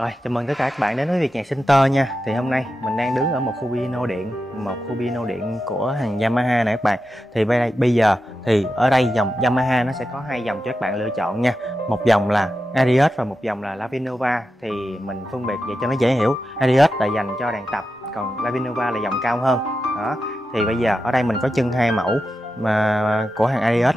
Rồi, chào mừng tất cả các bạn đến với Việt Nhạc Center nha. Thì hôm nay mình đang đứng ở một khu piano điện Một khu piano điện của hàng Yamaha này các bạn. Thì bây, đây, bây giờ thì ở đây dòng Yamaha nó sẽ có hai dòng cho các bạn lựa chọn nha. Một dòng là Arius và một dòng là Lavinova Thì mình phân biệt vậy cho nó dễ hiểu. Arius là dành cho đàn tập Còn Lavinova là dòng cao hơn. Đó Thì bây giờ ở đây mình có chân hai mẫu mà của hàng Arius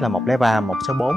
là 103, một số 4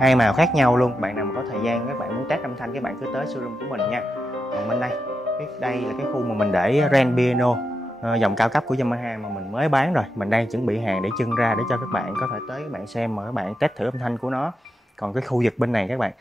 hai màu khác nhau luôn. Bạn nào có thời gian các bạn muốn test âm thanh các bạn cứ tới showroom của mình nha. Còn bên đây cái đây là cái khu mà mình để Grand piano ờ, dòng cao cấp của Yamaha mà mình mới bán rồi. Mình đang chuẩn bị hàng để trưng ra để cho các bạn có thể tới các bạn xem mà các bạn test thử âm thanh của nó. Còn cái khu vực bên này các bạn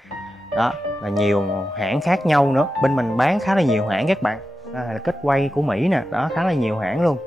đó là nhiều hãng khác nhau nữa. Bên mình bán khá là nhiều hãng các bạn. À, là kết quay của Mỹ nè đó khá là nhiều hãng luôn.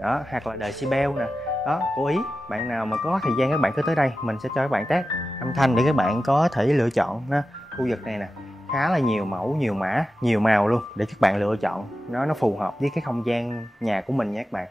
Đó hoặc là đời sibel nè đó, cố ý. Bạn nào mà có thời gian các bạn cứ tới đây, mình sẽ cho các bạn test âm thanh để các bạn có thể lựa chọn nó khu vực này nè, khá là nhiều mẫu, nhiều mã, nhiều màu luôn để các bạn lựa chọn. Nó nó phù hợp với cái không gian nhà của mình nha các bạn.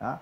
Đó.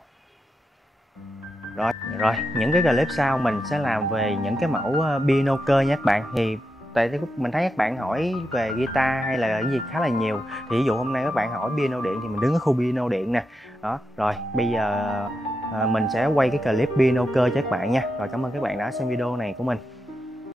Rồi rồi, những cái clip sau mình sẽ làm về những cái mẫu ờ, piano cơ nha các bạn. Thì tại mình thấy các bạn hỏi về guitar hay là cái gì khá là nhiều. Thì ví dụ hôm nay các bạn hỏi piano điện thì mình đứng ở khu piano điện nè. Đó, rồi, bây giờ Ờ, mình sẽ quay cái clip piano cơ cho các bạn nha. Rồi cảm ơn các bạn đã xem video này của mình.